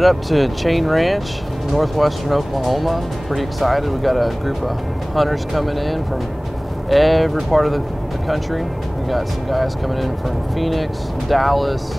headed up to Chain Ranch, northwestern Oklahoma. Pretty excited. We got a group of hunters coming in from every part of the, the country. We got some guys coming in from Phoenix, Dallas,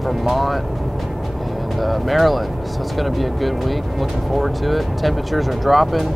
Vermont, and uh, Maryland. So it's going to be a good week. Looking forward to it. Temperatures are dropping.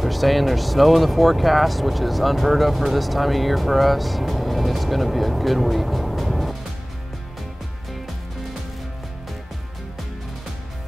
They're saying there's snow in the forecast, which is unheard of for this time of year for us, and it's going to be a good week.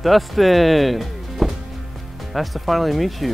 Dustin, nice to finally meet you.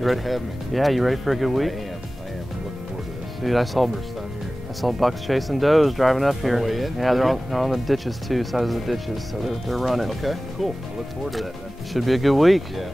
You ready? to have me. Yeah, you ready for a good I week? am. I am. I'm looking forward to this. Dude, I saw First time here. I saw bucks chasing does driving up On here. the way in? Yeah, they're you? on, mm-hmm. they're on the ditches too, sides of the ditches, so they're, they're running. Okay, cool. I look forward to that then. Should be a good week. Yeah.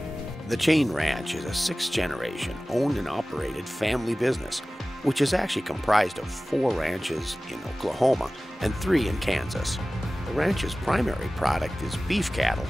The Chain Ranch is a sixth generation owned and operated family business, which is actually comprised of four ranches in Oklahoma and three in Kansas. The ranch's primary product is beef cattle,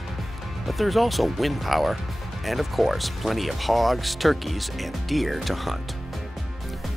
but there's also wind power and, of course, plenty of hogs, turkeys, and deer to hunt.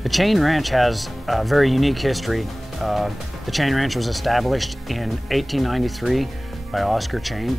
The Chain Ranch has a very unique history. Uh, the Chain Ranch was established in 1893 by Oscar Chain.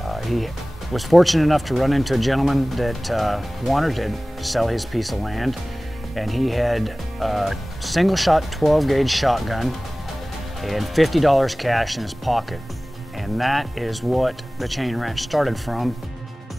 Uh, he was fortunate enough to run into a gentleman that uh, wanted to sell his piece of land, and he had a single shot 12 gauge shotgun and $50 cash in his pocket. And that is what the Chain Ranch started from.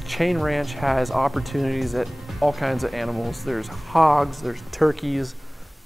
Chain Ranch has opportunities at all kinds of animals. There's hogs, there's turkeys,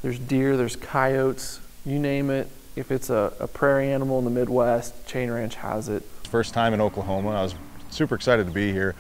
there's deer, there's coyotes, you name it. If it's a, a prairie animal in the Midwest, Chain Ranch has it. First time in Oklahoma. I was super excited to be here.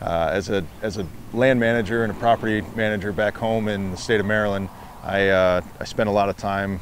Uh, as a as a land manager and a property manager back home in the state of Maryland, I uh, I spent a lot of time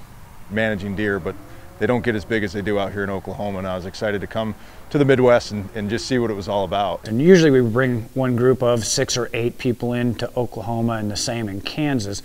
managing deer, but they don't get as big as they do out here in Oklahoma. And I was excited to come to the Midwest and, and just see what it was all about. And usually we bring one group of six or eight people into Oklahoma and the same in Kansas.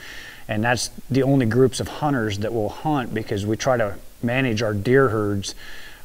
And that's the only groups of hunters that will hunt because we try to manage our deer herds.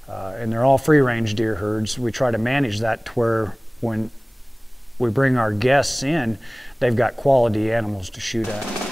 Uh, and they're all free range deer herds. We try to manage that to where when we bring our guests in, they've got quality animals to shoot at.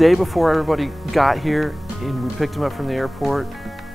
Day before everybody got here and we picked them up from the airport,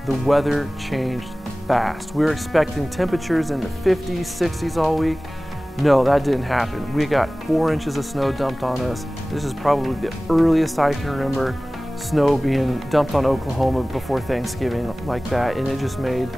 the weather changed fast. We were expecting temperatures in the 50s, 60s all week. No, that didn't happen. We got four inches of snow dumped on us. This is probably the earliest I can remember snow being dumped on Oklahoma before Thanksgiving like that, and it just made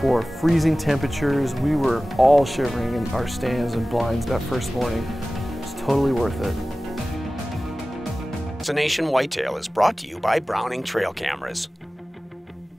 for freezing temperatures. We were all shivering in our stands and blinds that first morning. It's totally worth it. Destination Whitetail is brought to you by Browning Trail Cameras,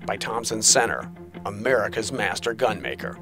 by Thompson Center, America's master gunmaker,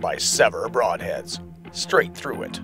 by Sevr Broadheads, straight through it,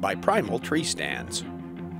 by Primal Tree Stands,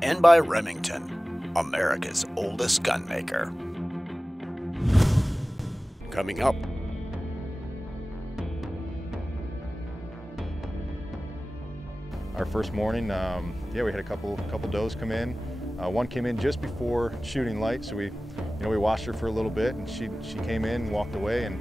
and by Remington, America's oldest gunmaker. Coming up, our first morning, um, yeah, we had a couple couple does come in. Uh, one came in just before shooting light, so we, you know, we watched her for a little bit, and she she came in and walked away. And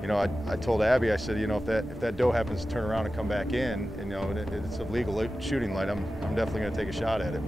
you know, I, I told Abby, I said, you know, if that if that doe happens to turn around and come back in, you know, it, it's a legal shooting light, I'm I'm definitely going to take a shot at it.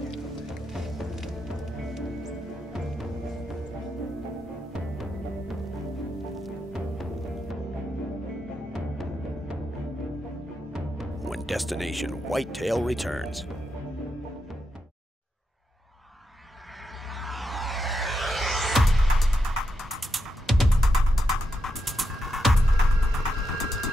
when Destination Whitetail returns.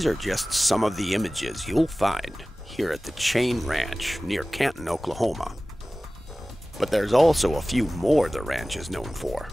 These are just some of the images you'll find here at the Chain Ranch near Canton, Oklahoma. But there's also a few more the ranch is known for.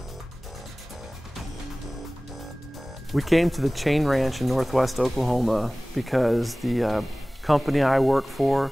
We came to the Chain Ranch in northwest Oklahoma because the uh, company I work for,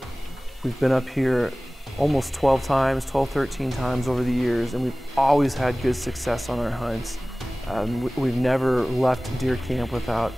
we've been up here almost 12 times, 12, 13 times over the years, and we've always had good success on our hunts. Um, we, we've never left deer camp without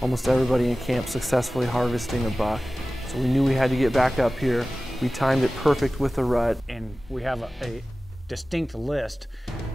almost everybody in camp successfully harvesting a buck. So we knew we had to get back up here. We timed it perfect with the rut. and we have a, a distinct list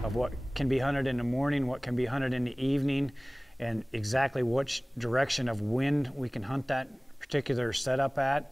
of what can be hunted in the morning, what can be hunted in the evening, and exactly which direction of wind we can hunt that particular setup at.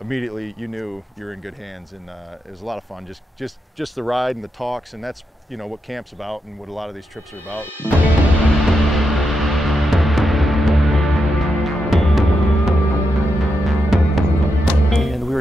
immediately you knew you were in good hands, and uh, it was a lot of fun. Just just just the ride and the talks, and that's you know what camp's about and what a lot of these trips are about.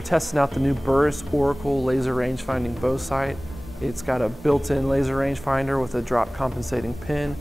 Testing out the new Burris Oracle laser range-finding bow sight. It's got a built-in laser rangefinder with a drop compensating pin.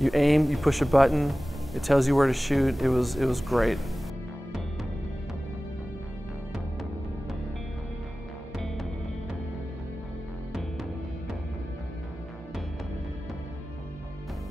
You aim, you push a button, it tells you where to shoot. It was, it was great.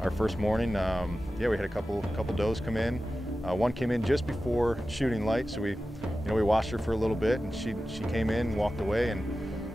Our first morning, um, yeah, we had a couple couple does come in. Uh, one came in just before shooting light, so we, you know, we watched her for a little bit, and she she came in, and walked away, and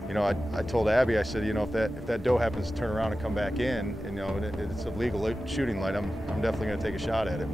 you know, I, I told Abby, I said, you know, if that if that doe happens to turn around and come back in, you know, it, it's a legal shooting light, I'm I'm definitely going to take a shot at it.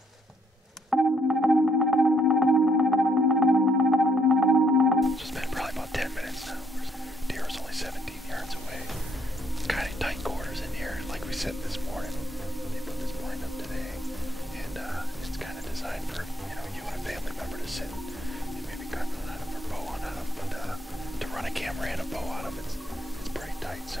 Run a bow out of it's it's pretty tight. So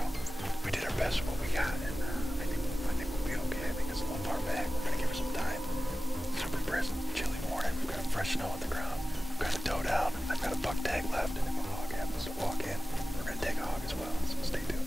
we did our best with what we got, and uh, I think I think we'll be okay. I think it's a little far back. We're gonna give her some time. Super brisk, chilly morning. We've got fresh snow on the ground. We've got a doe down. I've got a buck tag left, and if a hog happens to walk in, we're gonna take a hog as well. So stay tuned.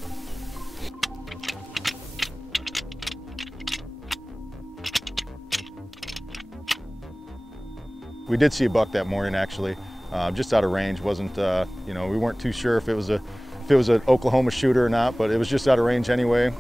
We did see a buck that morning, actually, uh, just out of range. wasn't uh, You know, we weren't too sure if it was a if it was an Oklahoma shooter or not, but it was just out of range anyway.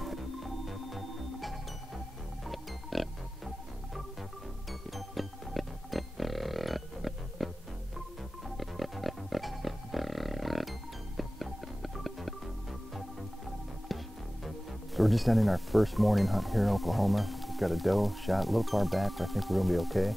So we're just ending our first morning hunt here in Oklahoma. We've got a doe shot a little far back, but I think we're gonna be okay.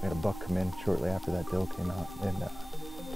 We had a buck come in shortly after that doe came out and uh,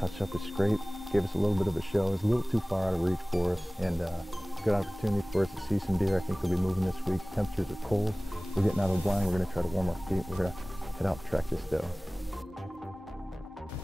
touched up his scrape, gave us a little bit of a show. It was a little too far out of reach for us and uh, good opportunity for us to see some deer. I think they'll be moving this week. Temperatures are cold. We're getting out of the blind. We're gonna try to warm our feet. We're gonna head out and track this doe.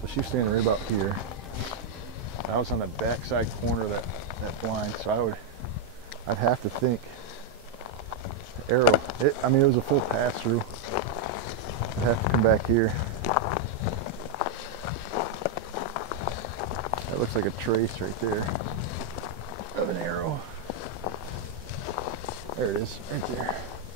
So she's standing right about here. I was on the backside corner of that, that blind, so I would I'd have to think arrow. It, I mean, it was a full pass through. Have to come back here. That looks like a trace right there of an arrow. There it is, right there.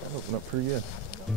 That opened up pretty good.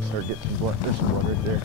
Start getting some blood. Some blood right there.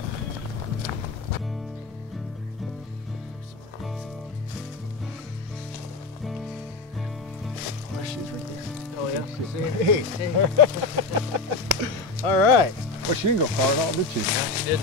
All right. Well, she didn't go far at all, did she? Yeah, she did.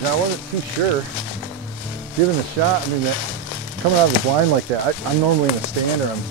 No, I wasn't too sure. Given the shot, I mean, that coming out of the blind like that, I, I'm normally in a stand or I'm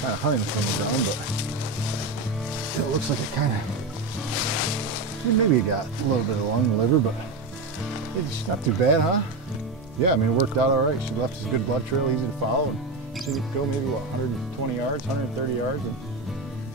kind of hunting from the ground, but it looks like it kind of, maybe it got a little bit along the liver, but it's not too bad, huh? Yeah, I mean, it worked out all right. She left us a good blood trail, easy to follow, and she could go maybe, what, 120 yards, 130 yards, and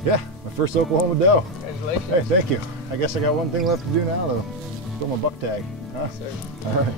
yeah, my first Oklahoma doe. Congratulations. Hey, thank you. I guess I got one thing left to do now, though. Fill my buck tag. Huh? Sir. All right.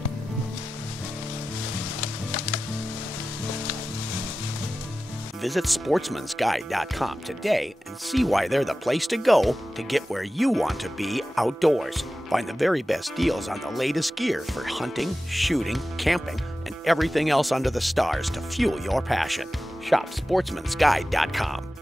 Visit sportsmansguide.com today and see why they're the place to go to get where you want to be outdoors. Find the very best deals on the latest gear for hunting, shooting, camping, and everything else under the stars to fuel your passion. Shop sportsmansguide.com.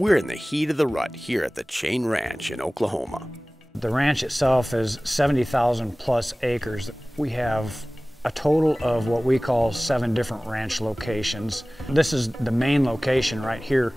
We're in the heat of the rut here at the Chain Ranch in Oklahoma. The ranch itself is 70,000 plus acres. We have a total of what we call seven different ranch locations. This is the main location right here.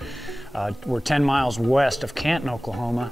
Uh, we're 10 miles west of Canton, Oklahoma.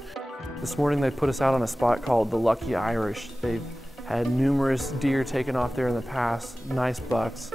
This morning they put us out on a spot called the Lucky Irish. They've had numerous deer taken off there in the past, nice bucks,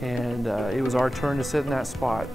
and uh, it was our turn to sit in that spot.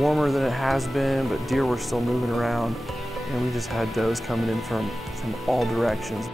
Warmer than it has been, but deer were still moving around, and we just had does coming in from, from all directions.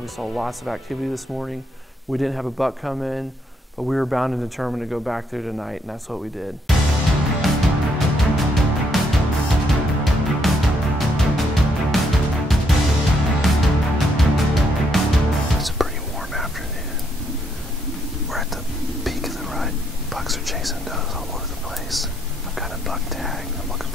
We saw lots of activity this morning. We didn't have a buck come in, but we were bound and determined to go back there tonight, and that's what we did.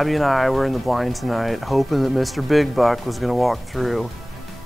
Abby and I were in the blind tonight, hoping that Mr. Big Buck was going to walk through,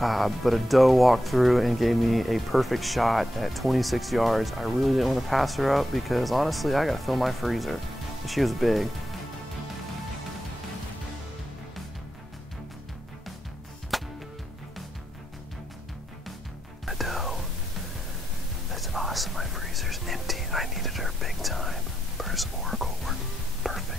uh, but a doe walked through and gave me a perfect shot at 26 yards. I really didn't want to pass her up because honestly, I got to fill my freezer. She was big.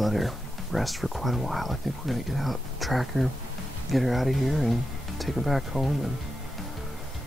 Let her rest for quite a while. I think we're to get out, track her, get her out of here, and take her back home and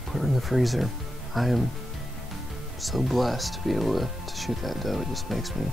put her in the freezer. I am so blessed to be able to, to shoot that doe. It just makes me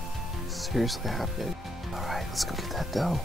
seriously happy. All right, let's go get that doe.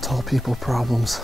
Tall people problems.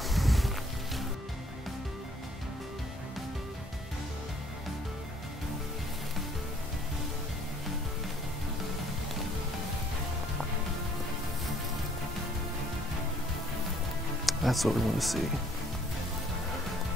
That's what we want to see.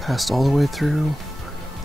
Passed all the way through,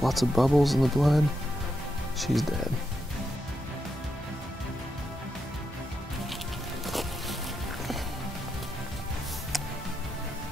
lots of bubbles in the blood. She's dead.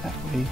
That way.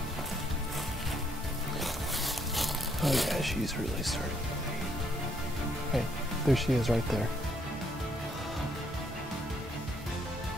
Oh yeah, she's really starting to bleed. Hey, there she is right there.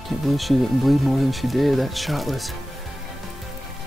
Can't believe she didn't bleed more than she did. That shot was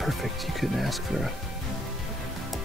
perfect. You couldn't ask for a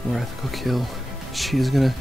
more ethical kill. She is gonna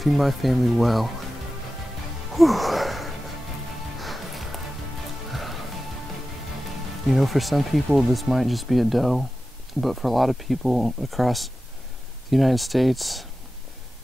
feed my family well. Whew. You know, for some people, this might just be a doe, but for a lot of people across the United States,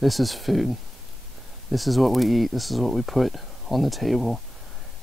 this is food. This is what we eat. This is what we put on the table.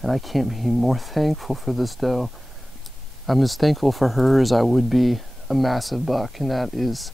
And I can't be more thankful for this doe. I'm as thankful for her as I would be a massive buck, and that is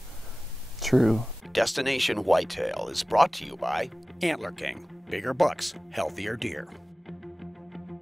true. Destination Whitetail is brought to you by Antler King, bigger bucks, healthier deer.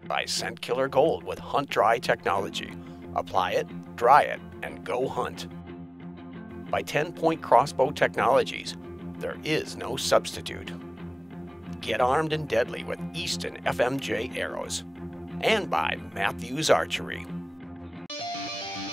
By Scent Killer Gold with Hunt Dry technology. Apply it, dry it, and go hunt. By 10 Point Crossbow Technologies. There is no substitute. Get armed and deadly with Easton FMJ arrows. And by Mathews Archery.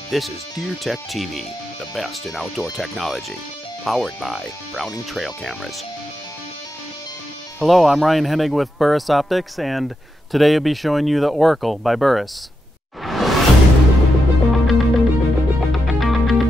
This is Deer Tech TV, the best in outdoor technology, powered by Browning Trail Cameras. Hello, I'm Ryan Hennig with Burris Optics, and today I'll be showing you the Oracle by Burris.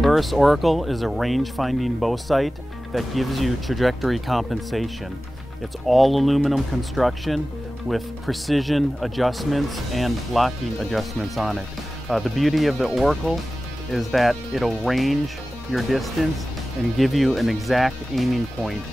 Burris Oracle is a range-finding bow sight that gives you trajectory compensation. It's all aluminum construction with precision adjustments and locking adjustments on it. Uh, the beauty of the Oracle is that it'll range your distance and give you an exact aiming point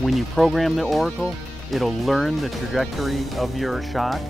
when you program the Oracle, it'll learn the trajectory of your shot.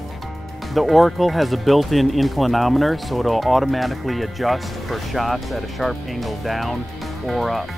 The Oracle has a built-in inclinometer, so it'll automatically adjust for shots at a sharp angle down or up.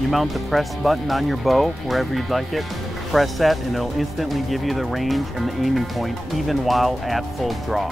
You mount the press button on your bow wherever you'd like it, press that and it'll instantly give you the range and the aiming point even while at full draw.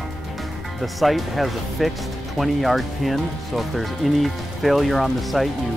The sight has a fixed 20 yard pin, so if there's any failure on the sight, you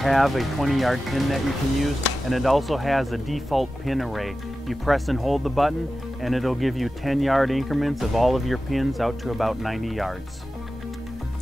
have a 20 yard pin that you can use and it also has a default pin array. You press and hold the button and it'll give you 10 yard increments of all of your pins out to about 90 yards.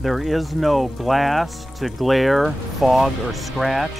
There is no glass to glare, fog or scratch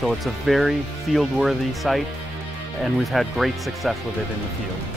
so it's a very field worthy sight and we've had great success with it in the field.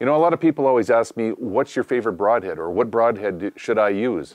You know, a lot of people always ask me, what's your favorite broadhead or what broadhead should I use?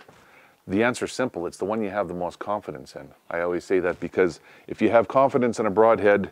The answer is simple. It's the one you have the most confidence in. I always say that because if you have confidence in a broadhead,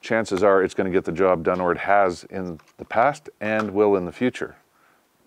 chances are it's going to get the job done or it has in the past and will in the future.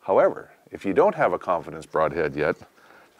However, if you don't have a confidence broadhead yet,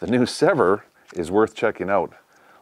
the new Sevr is worth checking out.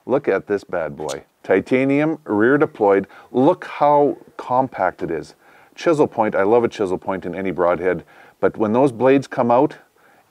Look at this bad boy. Titanium, rear deployed. Look how compact it is. Chisel point, I love a chisel point in any broadhead, but when those blades come out,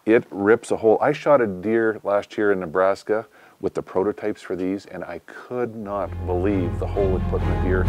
it rips a hole. I shot a deer last year in Nebraska with the prototypes for these, and I could not believe the hole it put in the deer.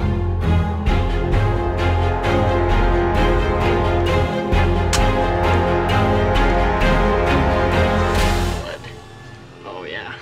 Oh yeah.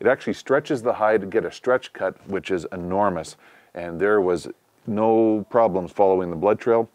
It actually stretches the hide to get a stretch cut, which is enormous. And there was no problems following the blood trail.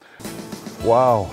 Wow.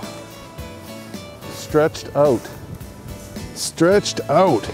Stretched out. Stretched out.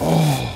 Oh.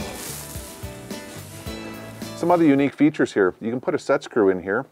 Some other unique features here. You can put a set screw in here,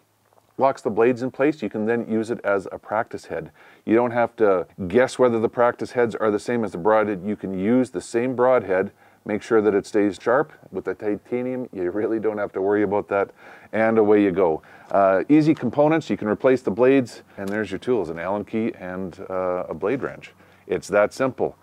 locks the blades in place. You can then use it as a practice head. You don't have to guess whether the practice heads are the same as the broadhead. You can use the same broadhead, make sure that it stays sharp. With the titanium, you really don't have to worry about that. And away you go. Uh, easy components. You can replace the blades, and there's your tools: an Allen key and uh, a blade wrench. It's that simple.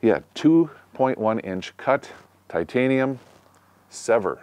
Yeah, 2.1 inch cut titanium Sevr.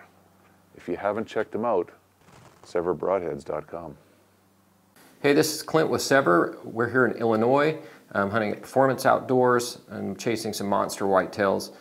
If you haven't checked them out, sevrbroadheads.com. Hey, this is Clint with Sevr. We're here in Illinois, um, hunting at Performance Outdoors and chasing some monster whitetails.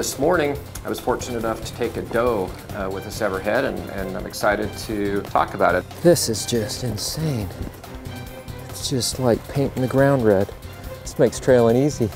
This morning, I was fortunate enough to take a doe uh, with a Sevr head, and, and I'm excited to talk about it. This is just insane. It's just like painting the ground red. This makes trailing easy.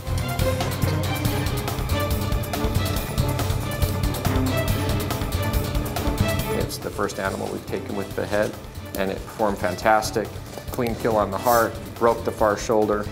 It's the first animal we've taken with the head, and it performed fantastic. Clean kill on the heart, broke the far shoulder.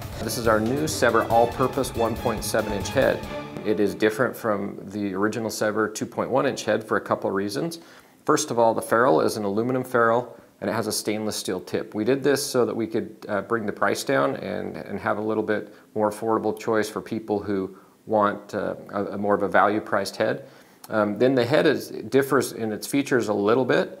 This is our new Sevr all-purpose 1.7 inch head. It is different from the original Sevr 2.1 inch head for a couple reasons. First of all, the ferrule is an aluminum ferrule and it has a stainless steel tip. We did this so that we could uh, bring the price down and, and have a little bit more affordable choice for people who want uh, a, a more of a value priced head. Um, then the head is, differs in its features a little bit.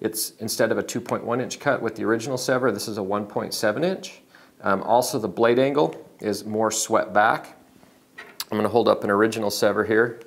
It's instead of a 2.1 inch cut with the original Sevr, this is a 1.7 inch. Um, also the blade angle is more swept back. I'm going to hold up an original Sevr here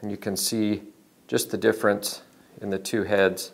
and you can see just the difference in the two heads.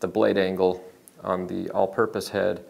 The blade angle on the all-purpose head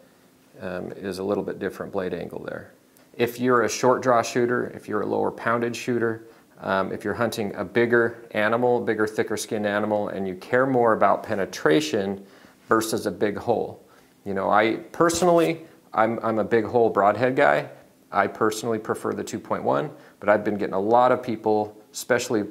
um, is a little bit different blade angle there. If you're a short draw shooter, if you're a lower poundage shooter, um, if you're hunting a bigger animal, bigger, thicker skinned animal, and you care more about penetration versus a big hole. You know, I personally, I'm, I'm a big hole broadhead guy. I personally prefer the 2.1, but I've been getting a lot of people, especially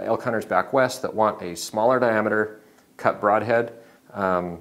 elk hunters back west, that want a smaller diameter cut broadhead. um,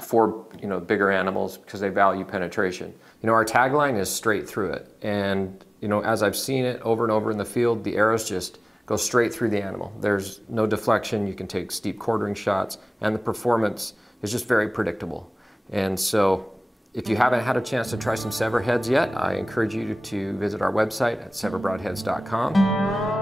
for you know bigger animals because they value penetration. You know, our tagline is straight through it, and you know, as I've seen it over and over in the field, the arrows just go straight through the animal. There's no deflection. You can take steep quartering shots, and the performance is just very predictable. And so, if you haven't had a chance to try some Sevr heads yet, I encourage you to visit our website at sevrbroadheads.com.